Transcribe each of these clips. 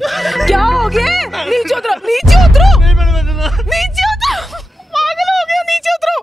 क्या हो गया? नीचे उतरो नीचे उतरो! नीचे उतरो! पागल हो गया नीचे उतरो!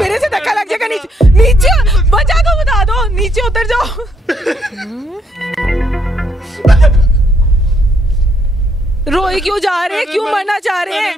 मेरे से धक्का लग जाएगा नीचे नीचे बचा को बता दो नीचे उतर जाओ। रोए क्यों जा रहे हैं? क्यों मरना चाह रहे हैं?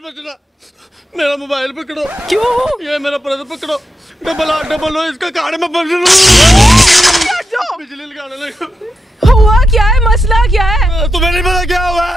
मेरा मोबाइल पकड़ो। क्यों? ये मेरा पर्स पकड़ो। डबल आठ डबल ओ इसका कार्ड में बिजली लगाने लगा। हुआ क्या है? मसला क्या है? तुम्हें नहीं पता क्या हुआ?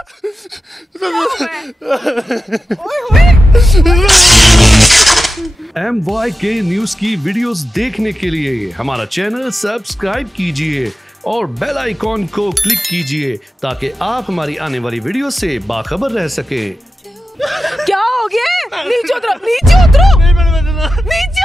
एम वाई के न्यूज़ की वीडियोस देखने के लिए हमारा चैनल सब्सक्राइब कीजिए और बेल आइकॉन को क्लिक कीजिए ताकि आप हमारी आने वाली वीडियो से बाखबर रह सके। क्या हो गया? नीचे उतरो नीचे उतरो। नीचे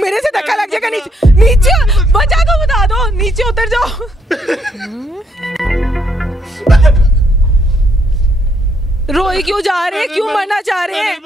मेरे से धक्का लग जाएगा नीचे। नीचे बचा को बता दो नीचे उतर जाओ। रोए क्यों जा रहे हैं? क्यों मरना चाह रहे हैं?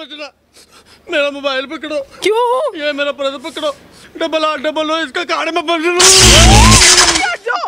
मेरा मोबाइल पकड़ो। क्यों? ये मेरा पर्स पकड़ो। डबल आठ डबल ओ इसका कार्ड में।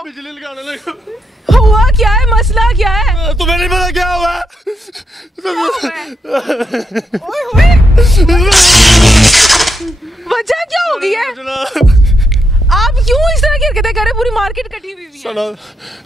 बिजली लगाने लगा। हुआ क्या है? मसला क्या है? तुम्हें नहीं पता क्या हुआ? ओए वजह क्या हो गई है? आप क्यों इस तरह की हरकतें कर रहे पूरी मार्केट कटी हुई है। सना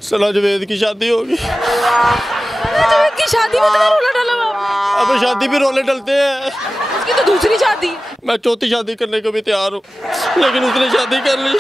सना जवेद की शादी होगी। जवेद की शादी में इतना रोला डाला अब शादी भी रोले डलते हैं। उसकी तो दूसरी शादी। मैं चौथी शादी करने को भी तैयार हूँ लेकिन उसने शादी कर ली।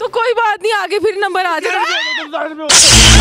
तो कोई बात नहीं आगे फिर नंबर आ जाएगा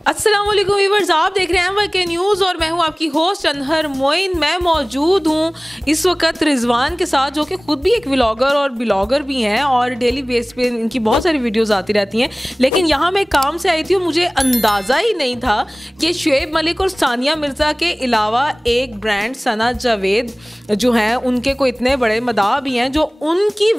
अस्सलाम वालेकुम व्यूअर्स आप देख रहे हैं के न्यूज़ और मैं हूँ आपकी होस्ट अनहर मोइन मैं मौजूद हूँ इस वक्त रिजवान के साथ, जो कि खुद भी एक व्लॉगर और ब्लॉगर भी हैं और डेली बेस पे इनकी बहुत सारी वीडियोस आती रहती हैं। लेकिन यहाँ मैं काम से आई थी और मुझे अंदाज़ा ही नहीं था कि शुएब मलिक और सानिया मिर्ज़ा के अलावा एक ब्रांड सना जावेद जो हैं, उनके कोई इतने बड़े मदाह भी हैं जो उनकी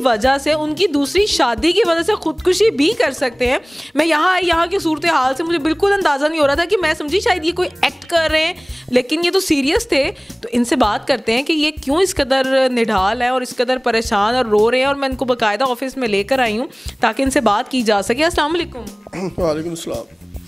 वजह से, उनकी दूसरी शादी की वजह से खुदकुशी भी कर सकते हैं। मैं यहाँ आई, यहाँ की सूरत हाल से मुझे बिल्कुल अंदाज़ा नहीं हो रहा था कि मैं समझी शायद ये कोई एक्ट कर रहे हैं लेकिन ये तो सीरियस थे। तो इनसे बात करते हैं कि ये क्यों इस कदर निढाल है और इस कदर परेशान और रो रहे हैं और मैं इनको बाकायदा ऑफ़िस में लेकर आई हूँ ताकि इनसे बात की जा सके। अस्सलाम वालेकुम।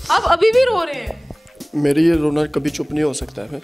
आप अभी भी रो रहे हैं? मेरी ये रोना कभी चुप नहीं हो सकता है फिर।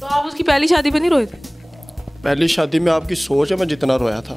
तो आप उसकी पहली शादी पे नहीं रोए थे? पहली शादी में आपकी सोच है मैं जितना रोया था।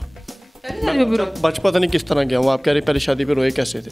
पहली शादी पे भी रोए बच पता नहीं किस तरह गया हूँ। आप कह रहे पहली शादी पे रोए कैसे थे?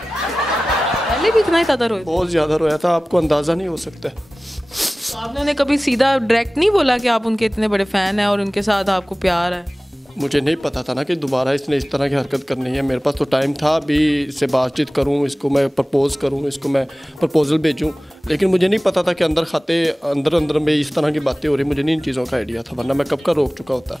पहले भी इतना ज़्यादा थे? बहुत ज़्यादा रोया था आपको अंदाज़ा नहीं हो सकता। तो आपने उन्हें कभी सीधा डायरेक्ट नहीं बोला कि आप उनके इतने बड़े फ़ैन हैं और उनके साथ आपको प्यार है? मुझे नहीं पता था ना कि दोबारा इसने इस तरह की हरकत करनी है। मेरे पास तो टाइम था अभी इससे बातचीत करूँ इसको मैं प्रपोज़ करूँ इसको मैं प्रपोज़ल भेजूं। लेकिन मुझे नहीं पता था कि अंदर खाते अंदर अंदर में इस तरह की बातें हो रही मुझे नहीं इन चीज़ों का आइडिया था वरना मैं कब का रोक चुका होता।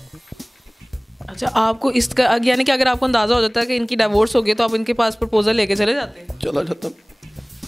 अच्छा आपको इस यानी कि अगर आपको अंदाज़ा हो जाता है कि इनकी डाइवोर्स हो गई तो आप इनके पास प्रपोजल लेके चले जाते? चला जाता।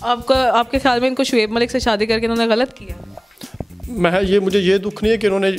आपका आपके ख्याल में इनको शुएब मलिक से शादी करके इन्होंने गलत किया? मैं ये मुझे ये दुख नहीं है कि उन्होंने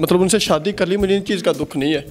मतलब उनसे शादी कर ली मुझे इन चीज़ का दुख नहीं है।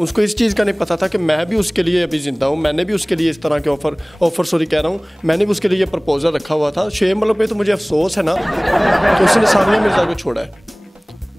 उसको इस चीज़ का नहीं पता था कि मैं भी उसके लिए अभी ज़िंदा हूँ मैंने भी उसके लिए इस तरह के ऑफ़र ऑफ़र सॉरी कह रहा हूँ मैंने भी उसके लिए प्रपोज़ल रखा हुआ था। शेम मतलब पे तो मुझे अफसोस है ना कि उसने सानिया मिर्ज़ा को छोड़ा है।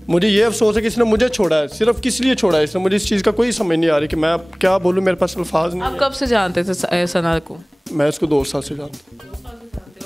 मुझे ये अफसोस है कि इसने मुझे छोड़ा है सिर्फ़ किस लिए छोड़ा है? इसने मुझे इस चीज़ का कोई समझ नहीं आ रही कि मैं क्या बोलूँ मेरे पास अल्फाज नहीं आप कब से जानते थे सना को? मैं इसको दो साल से जानता हूँ।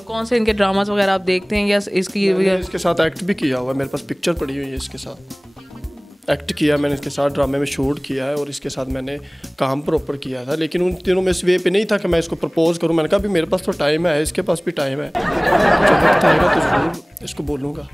कौन से इनके ड्रामास वगैरह आप देखते हैं या इसकी इसके साथ एक्ट भी किया हुआ है। मेरे पास पिक्चर पड़ी हुई है इसके साथ। एक्ट किया मैंने इसके साथ ड्रामे में शूट किया है और इसके साथ मैंने काम प्रॉपर किया था। लेकिन उन दिनों में इस वे पे नहीं था कि मैं इसको प्रपोज करूँ। मैंने कहा भी मेरे पास तो टाइम है इसके पास भी टाइम है। जब वक्त आएगा तो ज़रूर इसको बोलूँगा।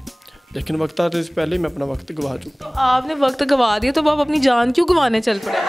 लेकिन वक्त आने से पहले ही मैं अपना वक्त गवा चुका तो आपने वक्त गवा दिया तो आप अपनी जान क्यों गंवाने चल पड़े?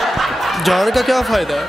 जान का क्या फ़ायदा है?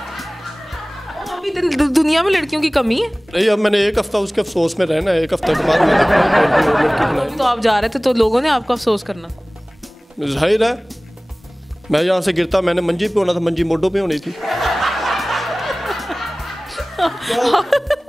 अभी दुनिया में लड़कियों की कमी है? नहीं अब मैंने एक हफ़्ता उसके अफसोस में रहना है एक हफ़्ते के बाद बुलाएँगे। तो आप जा रहे थे तो लोगों ने आपका अफसोस करना। ज़ाहिर है मैं यहाँ से गिरता मैंने मंजी पे होना था मंजी मोडो पे होनी थी।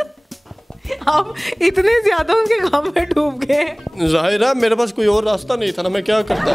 आप इतने ज़्यादा उनके काम में डूब गए ज़ाहिर है मेरे पास कोई और रास्ता नहीं था ना मैं क्या करता?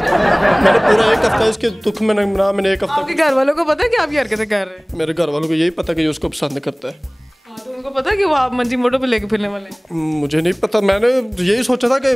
मैंने पूरा एक हफ़्ता इसके दुख में ना मैंने एक हफ़्ता आपके घर वालों को पता है कि आप ये हरकतें कर रहे हैं? मेरे घर वालों को यही पता कि ये उसको पसंद करता है। हाँ, तो उनको पता कि वो आप मंजी मोटो पे लेके फिरने वाले मुझे नहीं पता। मैंने यही सोचा था कि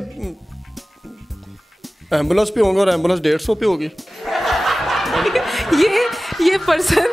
एंबुलेंस पे होंगे और एंबुलेंस डेढ़ सौ पे होगी। ये ये पर्सन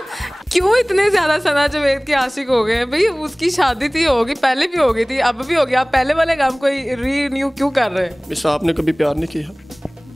क्यों इतने ज़्यादा सना जावेद के आशिक हो गए भाई उसकी शादी थी होगी पहले भी हो गई थी अब भी हो गई आप पहले वाले काम को रीन्यू क्यों कर रहे हैं? मिस आपने कभी प्यार नहीं किया?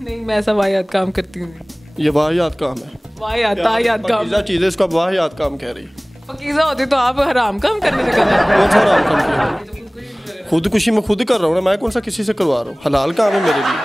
नहीं मैं ऐसा वाहियात काम करती हूँ। ये वाहियात काम है। वाहियात ताहियात काम। चीज़ इसका वाहियात काम कह रही है। पकीजा होती तो आप हराम काम करने निकल कौन सा हराम काम किया। खुदकुशी मैं खुद कर रहा हूँ ना मैं कौन सा किसी से करवा रहा हूँ? हलाल काम है मेरे लिए।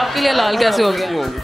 आपके लिए हलाल कैसे हो गया? होंगी।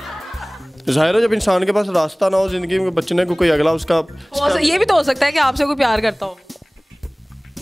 ज़ाहिर है जब इंसान के पास रास्ता ना हो ज़िंदगी में बचने को कोई अगला उसका ये भी तो हो सकता है कि आपसे कोई प्यार करता हो।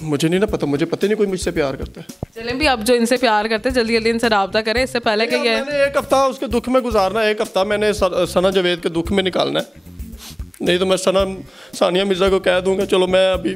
मुझे नहीं ना पता मुझे पता नहीं कोई मुझसे प्यार करता है। चलें भी आप जो इनसे प्यार करते हैं जल्दी जल्दी इनसे रबता करें इससे पहले कि ये मैंने एक हफ़्ता उसके दुख में गुजारना है एक हफ़्ता मैंने सना जवेद के दुख में निकालना है। नहीं तो मैं सना सानिया मिर्ज़ा को कह दूँगा चलो मैं अभी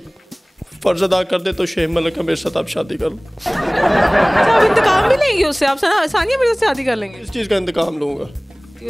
फ़र्ज़ अदा कर दे तो शेख मलिक का मेरे साथ आप शादी कर लो। अच्छा, आप इंतकाम भी लेंगे उससे? आप सना सानिया मिर्ज़ा से शादी कर लेंगे? इस चीज़ का इंतकाम लूँगा।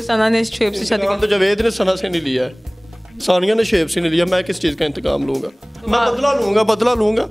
सना ने से शादी तो जवेद ने सना से नहीं लिया है। सानिया ने शेब से नहीं लिया मैं किस चीज़ का इंतकाम लूँगा? मैं बदला लूँगा बदला लूँगा।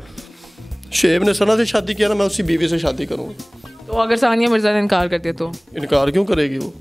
शेब ने सना से शादी किया ना मैं उसी बीवी से शादी करूँगा। तो अगर सानिया मिर्ज़ा ने इनकार कर दिया तो? इनकार क्यों करेगी वो?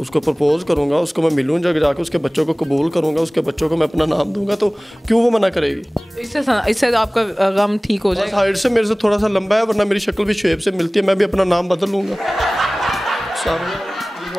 उसको प्रपोज करूँगा उसको मैं मिलूँ जग जाके उसके बच्चों को कबूल करूँगा उसके बच्चों को मैं अपना नाम दूँगा तो क्यों वो मना करेगी? तो इससे इससे आपका गम ठीक हो जाएगा। हाइट से मेरे से थोड़ा सा लंबा है वरना मेरी शक्ल भी शेप से मिलती है मैं भी अपना नाम बदल लूँगा।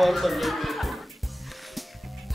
सामने दीवार बन जाएगी।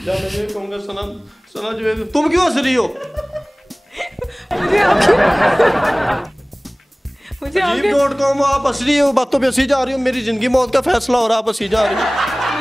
या मैं ये कहूँगा सना सना जो तुम क्यों हंस रही हो? मुझे आपकी मुझे अजीब डॉट कॉम आप हंस रही हो बातों पे हँसी जा रही हो मेरी ज़िंदगी मौत का फैसला हो रहा है आप हँसी जा रही हो।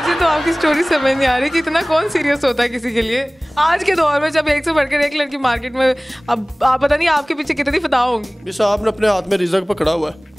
मुझे तो आपकी स्टोरी समझ नहीं आ रही कि इतना कौन सीरियस होता है किसी के लिए। आज के दौर में जब एक से बढ़कर एक लड़की मार्केट में अब आप पता नहीं आपके पीछे कितनी फदा होंगी। भी साहब ने अपने हाथ में रिजक पकड़ा हुआ है।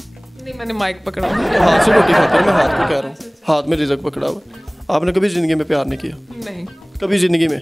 नहीं मैंने माइक पकड़ा हाथ से रोटी खाते हैं मैं हाथ को कह रहा हूँ। हाथ में रिजक पकड़ा हुआ। आपने कभी ज़िंदगी में प्यार नहीं किया? नहीं। कभी ज़िंदगी में?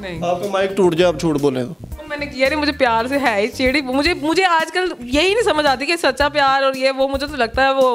नहीं। आपका माइक टूट जाए आप झूठ बोले तो मैंने किया नहीं मुझे प्यार से है ही चेड़ी। मुझे मुझे आजकल यही नहीं समझ आती कि सच्चा प्यार और ये वो मुझे तो लगता है वो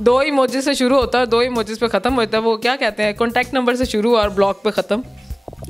दो ही मोजिस से शुरू होता है दो ही मोजिस पे खत्म होता है। वो क्या कहते हैं? कॉन्टैक्ट नंबर से शुरू और ब्लॉक पे खत्म।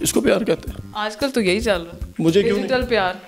इसको प्यार कहते हैं। आजकल तो यही चल रहा है। मुझे क्यों प्यार।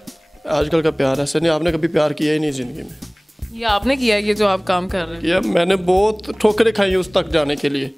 आजकल का प्यार ऐसा नहीं आपने कभी प्यार किया ही नहीं ज़िंदगी में। ये आपने किया है ये जो आप काम कर रहे हैं। ये मैंने बहुत ठोकरें खाई उस तक जाने के लिए।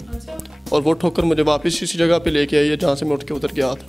और वो ठोकर मुझे वापस इसी जगह पे लेके आई है जहाँ से मैं उठ के उतर गया था।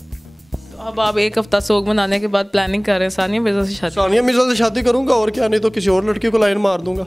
तो अब आप एक हफ़्ता सोग मनाने के बाद प्लानिंग कर रहे हैं सानिया मिर्ज़ा से शादी? सानिया मिर्ज़ा से शादी करूँगा और क्या नहीं तो किसी और लड़की को लाइन मार दूँगा।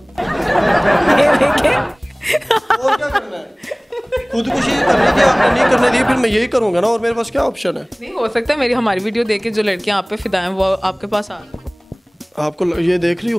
और क्या करना है? खुदकुशी करने की आपने नहीं करने दी फिर मैं यही करूँगा ना और मेरे पास क्या ऑप्शन है? नहीं हो सकता है मेरी हमारी वीडियो देख के जो लड़कियाँ आप पे फिदा हैं वो आपके पास आ आपको ये देख रही हो।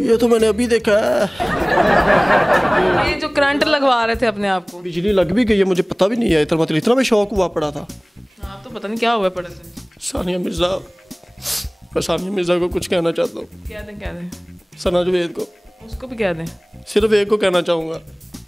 ये तो मैंने अभी देखा है। ये जो करंट लगवा रहे थे अपने आप को। बिजली लग भी गई है मुझे पता भी नहीं है। इतना मतलब इतना मैं शौक हुआ पड़ा था। आप तो पता नहीं क्या हुआ पड़े थे। सानिया मिर्ज़ा मैं सानिया मिर्ज़ा को कुछ कहना चाहता हूँ। क्या दें क्या दें? सना जुवेद को। उसको भी कह दें? सिर्फ़ एक को कहना चाहूँगा।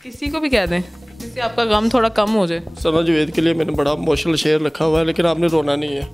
किसी को भी कह दें? जिससे आपका गम थोड़ा कम हो जाए। सना जुवेद के लिए मैंने बड़ा इमोशनल शेयर रखा हुआ है लेकिन आपने रोना नहीं है?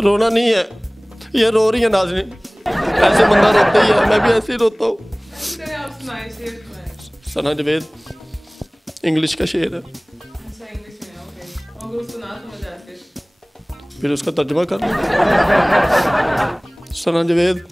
रोना नहीं है। ये रो रही है नाजरीन ऐसे बंदा रोता ही है मैं भी ऐसे ही रोता हूँ। सना जवेद इंग्लिश का शेर है। फिर उसका तर्जमा कर सना जुवेद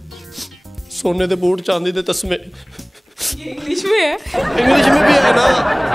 सोने दे बूट चांदी दे तस्मे। इंग्लिश में है? इंग्लिश में भी है ना।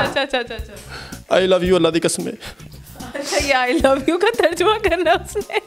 अच्छा अच्छा अच्छा आई लव यू अल्लाह दी कसमें अच्छा ये आई लव यू का तर्जुमा करना उसने।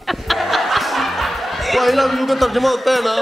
आई लव यू का तर्जमा होता है ना।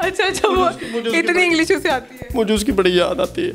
अच्छा अच्छा वो मुझे उसकी इतनी इंग्लिश उसे आती है। मुझे उसकी बड़ी याद आती है।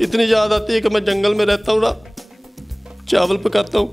इतनी याद आती है कि मैं जंगल में रहता हूँ ना चावल पकाता हूँ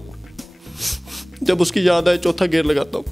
जब उसकी याद आए चौथा गेर लगाता हूँ।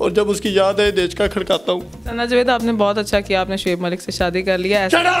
और जब उसकी याद आए देश का खड़काता हूँ। सना जवेद आपने बहुत अच्छा किया। आपने शुएब मलिक से शादी कर लिया। ऐसा क्या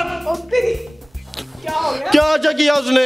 हो गया? क्या अच्छा किया उसने?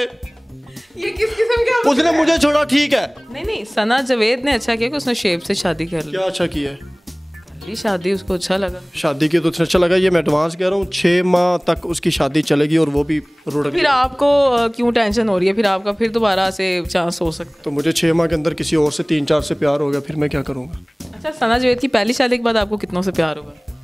ये किस किस्म का उसने मुझे छोड़ा ठीक है। नहीं नहीं सना जवेद ने अच्छा किया कि उसने शेब से शादी कर ली। क्या अच्छा किया? है शादी उसको अच्छा लगा। शादी की तो उसे अच्छा लगा ये मैं एडवांस कह रहा हूँ छः माह तक उसकी शादी चलेगी और वो भी रुड़ फिर आपको क्यों टेंशन हो रही है? फिर आपका फिर दोबारा से चांस हो सकता तो मुझे छः माह के अंदर किसी और से तीन चार से प्यार हो गया फिर मैं क्या करूँगा? अच्छा सना जवेद की पहली शादी के बाद आपको कितनों से प्यार होगा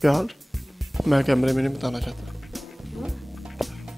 प्यार? मैं कैमरे में नहीं बताना चाहता।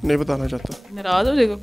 नहीं बताना चाहता। नाराज़ हो जाएगा?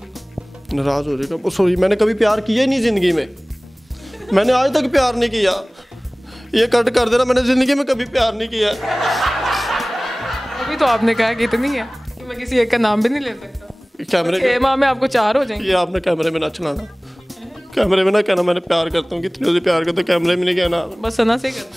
नाराज़ हो जाएगा। सॉरी मैंने कभी प्यार किया ही नहीं ज़िंदगी में। मैंने आज तक प्यार नहीं किया। ये कट कर देना मैंने ज़िंदगी में कभी प्यार नहीं किया। अभी तो आपने कहा कि इतनी है कि मैं किसी एक का नाम भी नहीं ले सकता। कैमरे छह माह में आपको चार हो जाएँगे। ये आपने कैमरे में ना चलाना। कैमरे में ना कहना मैंने प्यार करता हूँ कितने से प्यार करता कैमरे में नहीं कहना। बस सना से करते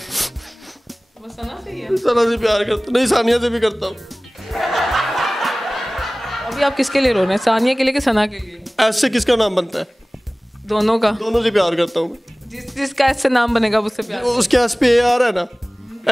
बस सना से सना से प्यार करता नहीं सानिया से भी करता हूँ। अभी आप किसके लिए रो रहे हैं? सानिया के लिए कि सना के लिए? ऐसे किसका नाम बनता है? दोनों का। दोनों से प्यार करता हूँ जिस जिसका ऐसे नाम बनेगा उससे प्यार। उसके आस पे ए आ रहा है ना?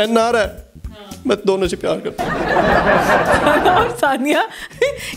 एन आ रहा है। मैं दोनों से प्यार करता हूँ। और सानिया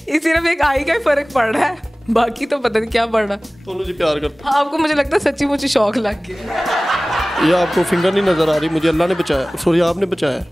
ये सिर्फ़ एक आई का ही फ़र्क पड़ रहा है। बाकी तो पता नहीं क्या पड़ रहा। है दोनों से प्यार करता हाँ। आपको मुझे लगता है सच्ची मुझे शौक लग गया। हूँ ये आपको फिंगर नहीं नज़र आ रही मुझे अल्लाह ने बचाया। सॉरी आपने बचाया।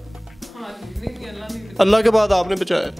अल्लाह के बाद आपने बचाया।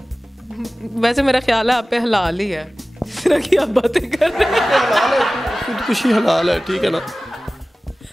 वैसे मेरा ख्याल है आप पे हलाल ही है। जिस तरह की आप बातें कर रहे हैं। हलाल है खुदकुशी हलाल है ठीक है ना?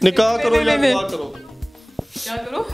निकाह करो या अगवा करो? क्या करो?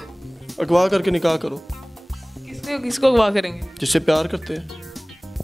अगवा करके निकाह करो। किसको किसको अगवा करेंगे? जिससे प्यार करते हैं।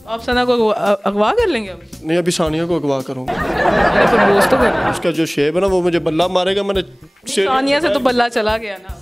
आप सना को अगवा, कर लेंगे अब? नहीं अभी सानिया को अगवा करूँगा। प्रपोज तो कर उसका जो शेब है ना वो मुझे बल्ला मारेगा मैंने सानिया से तो बल्ला चला गया ना।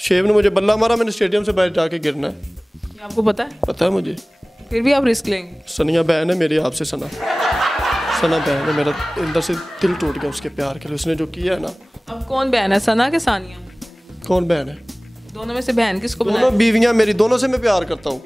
शेब ने मुझे बल्ला मारा मैंने स्टेडियम से बाहर जाके गिरना है। आपको पता है? पता है मुझे। फिर भी आप रिस्क लेंगे। सनिया बहन है मेरी आपसे सना। सना बहन है मेरा अंदर से दिल टूट गया उसके प्यार के लिए। उसने जो किया है ना। अब कौन बहन है सना के सानिया? कौन बहन है? दोनों में से बहन किसको दोनों बीवियाँ मेरी दोनों से मैं प्यार करता हूँ।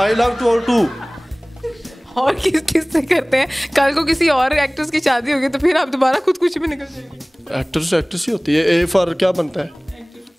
आई लव टू और टू और किस किस से करते हैं? कल को किसी और एक्ट्रेस की शादी होगी तो फिर आप दोबारा खुद कुछ भी निकल जाएँगे। एक्ट्रेस एक्ट्रेस ही होती है। ए फॉर क्या बनता है?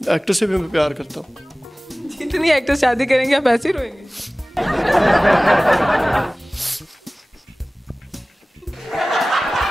एक्टर से भी मैं प्यार करता हूँ। जितनी एक्टर शादी करेंगे आप ऐसे ही रोएँगे।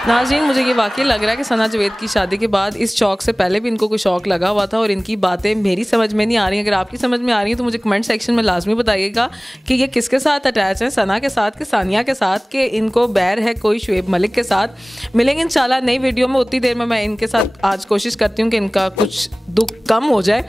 नाजरीन, मुझे ये वाकई लग रहा है कि सना जवेद की शादी के बाद इस शौक से पहले भी इनको कोई शौक लगा हुआ था और इनकी बातें मेरी समझ में नहीं आ रही अगर आपकी समझ में आ रही है तो मुझे कमेंट सेक्शन में लाजमी बताइएगा कि ये किसके साथ अटैच है, सना के साथ कि सानिया के साथ कि इनको बैर है कोई शुएब मलिक के साथ। मिलेंगे इंशाल्लाह नई वीडियो में, उतनी देर में मैं इनके साथ आज कोशिश करती हूँ कि इनका कुछ दुख कम हो जाए।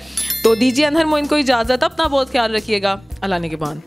तो दीजिए अनहर मोइन को इजाज़त, अपना बहुत ख्याल रखिएगा। अल्लाह के बाद